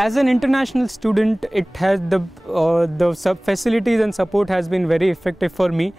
as an international student, it has the uh, the facilities and support has been very effective for me.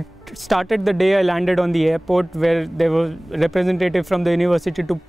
It started the day I landed on the airport, where there were representative from the university to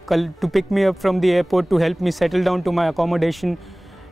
to pick me up from the airport to help me settle down to my accommodation,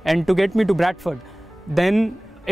and to get me to Bradford. Then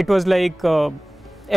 it was like uh,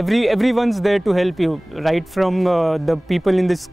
every everyone's there to help you, right from uh, the people in this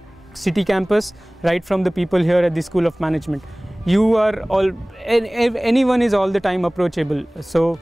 city campus, right from the people here at the School of Management you are all anyone is all the time approachable so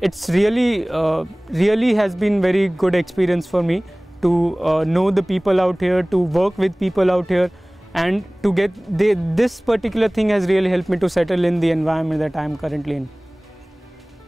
it's really uh, really has been very good experience for me to uh, know the people out here to work with people out here and to get this particular thing has really helped me to settle in the environment that I am currently in.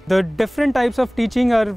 The different types of teaching are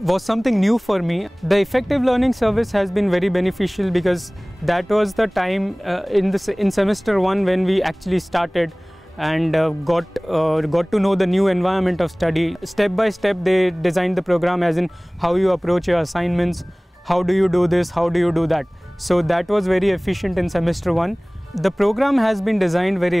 was something new for me. The effective learning service has been very beneficial because that was the time uh, in the in semester one when we actually started and uh, got uh, got to know the new environment of study. Step by step, they designed the program as in how you approach your assignments, how do you do this, how do you do that. So that was very efficient in semester one. The program has been designed very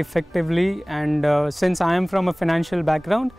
effectively, and uh, since I am from a financial background,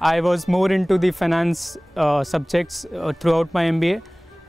I was more into the finance uh, subjects uh, throughout my MBA.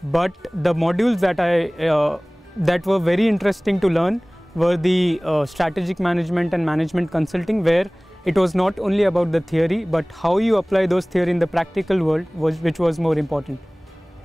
But the modules that I uh, that were very interesting to learn were the uh, strategic management and management consulting where it was not only about the theory but how you apply those theory in the practical world was, which was more important.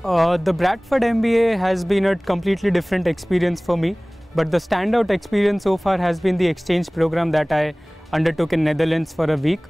Uh, the Bradford MBA has been a completely different experience for me but the standout experience so far has been the exchange program that I undertook in Netherlands for a week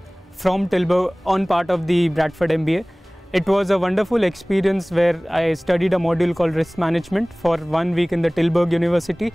from Tilburg on part of the Bradford MBA. It was a wonderful experience where I studied a module called risk management for one week in the Tilburg University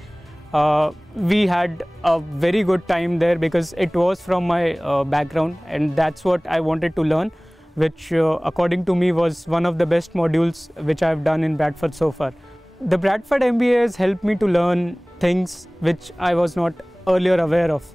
uh, we had a very good time there because it was from my uh, background and that's what I wanted to learn which uh, according to me was one of the best modules which I've done in Bradford so far. The Bradford MBA has helped me to learn things which I was not earlier aware of.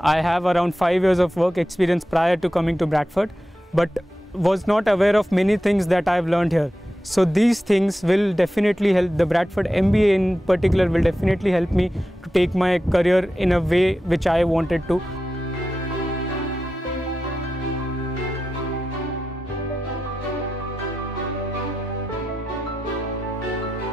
I have around five years of work experience prior to coming to Bradford but was not aware of many things that I've learned here. So these things will definitely help, the Bradford MBA in particular will definitely help me to take my career in a way which I wanted to.